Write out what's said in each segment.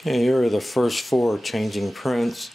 Okay, here are the first four changing Prince.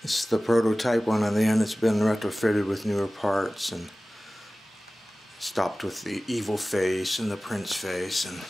This is the prototype one on the end. It's been retrofitted with newer parts and stopped with the evil face and the prince face. And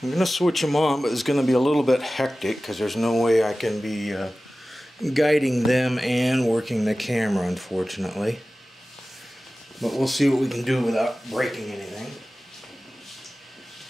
I'm going to switch them on, but it's going to be a little bit hectic because there's no way I can be uh, guiding them and working the camera, unfortunately. But we'll see what we can do without breaking anything.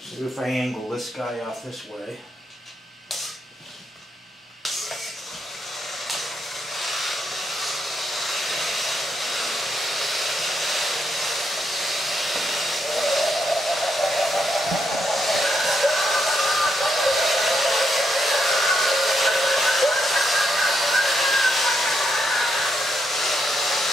See if I angle this guy off this way.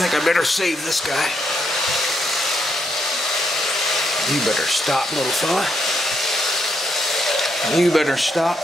Think I better save this guy. You better stop, little fella. You better stop.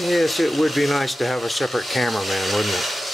Yes, it would be nice to have a separate cameraman, wouldn't it?